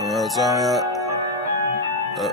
real time, yeah. Uh,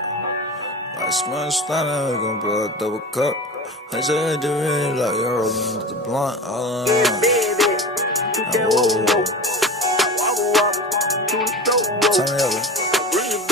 I smell stunning, we gon' blow a double cup. I said the red like you're rolling with the blunt. All in one. Now, whoa, whoa. Tell me over. Yeah. Bring it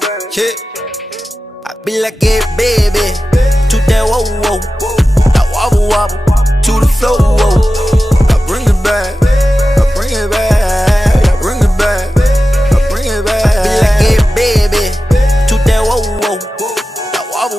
back. Yeah. I be like it, baby. To that whoa whoa. That wobble wobble. To the flow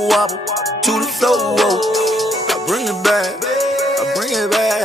wobble. To the flow. I bring it back. I bring it back.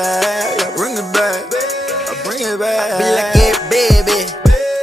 I bring it back. I bring it back. Be like it, baby.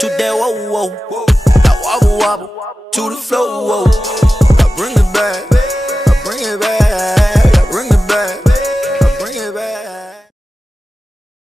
To that whoa whoa. That wobble wobble. To the flow.